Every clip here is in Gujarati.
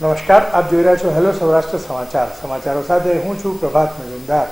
નમસ્કાર, આપ જોઈ રહ્યા છો હેલો સૌરાષ્ટ્ર સમાચાર. સમાચારો સાથે હું છું પ્રભાત મજુમદાર.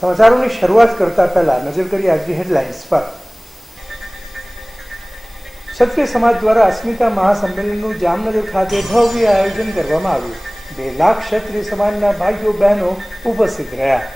સમાચારોની શરૂઆત કરતા પહેલા નજર કરી આજની હેડલાઇન્સ પર. ક્ષત્રિય સમાજ દ્વારા અસ્મિતા મહાસંમેલનનું જામનગર ખાતે ભવ્ય આયોજન કરવામાં આવ્યું. બે લાખ ક્ષત્રિય સમાજના ભાઈઓ બહેનો ઉપસ્થિત રહ્યા.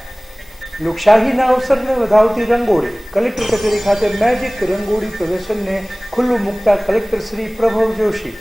લોકશાહીના અવસરને વધાવતી રંગોળી. કલેક્ટર કચેરી ખાતે મેજિક રંગોળી પ્રદર્શનને ખુલ્લું મૂકતા કલેક્ટર શ્રી પ્રભવ જોશી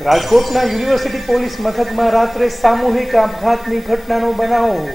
રાજકોટના યુનિવર્સિટી પોલીસ મથકમાં રાત્રે સામૂહિક આપઘાતની ઘટનાનો બનાવ.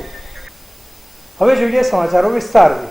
હવે જોઈએ સમાચારો વિસ્તારથી.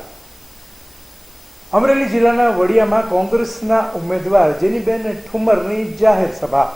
અમરેલી જિલ્લાના વડિયામાં કોંગ્રેસના ઉમેદવાર જેનીબેન ઠુમરની જાહેર સભા.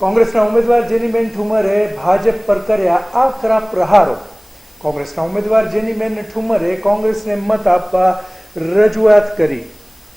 કોંગ્રેસના ઉમેદવાર જેનીબેન ઠુમરે ભાજપ પર કર્યા આકરા પ્રહારો. કોંગ્રેસના ઉમેદવાર જેનીબેન ઠુમરે કોંગ્રેસને મત આપવા રજૂઆત કરી.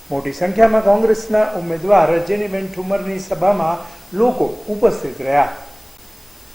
મોટી સંખ્યામાં કોંગ્રેસના ઉમેદવાર જેનીબેન ઠુમરની સભામાં લોકો ઉપસ્થિત રહ્યા.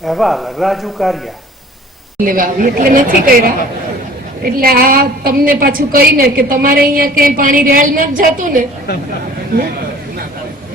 અહેવાલ રાજુ કારિયા. એટલે નથી કર્યા. એટલે આ તમને પાછું કહીને કે તમારે અહીંયા ક્યાંય પાણી રેલ નથી જતું ને?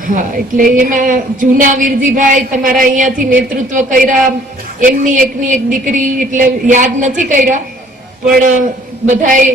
હા, એટલે એમાં જૂના વીરજીભાઈ તમારા અહીંયાથી નેતૃત્વ કર્યા. એમની એકની એક દીકરી, એટલે યાદ નથી કર્યા. પણ બધાય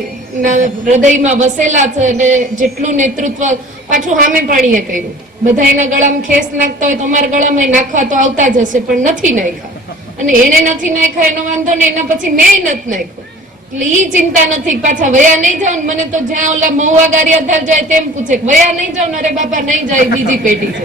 હૃદયમાં વસેલા છે અને જેટલું નેતૃત્વ પાછું હામે પાણીએ કર્યું. બધા ગળામાં ખેસ નાખતા હોય તો અમારા ગળામાં નાખવા તો આવતા જ હશે, પણ નથી નાખ્યા. અને એને નથી નાખ્યા, એનો વાંધો ને એના પછી મેં નથી નાખ્યો. એટલે ઈ ચિંતા નથી પાછા વયા નહીં જાવ મને તો જ્યાં ઓલા મહુવા ગાડી આધાર જાય તેમ પૂછે વયા નહીં જાવ અરે બાપા, નહીં જાય બીજી પેઢી છે.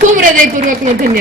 ખૂબ હૃદયપૂર્વક નો ધન્યવાદ.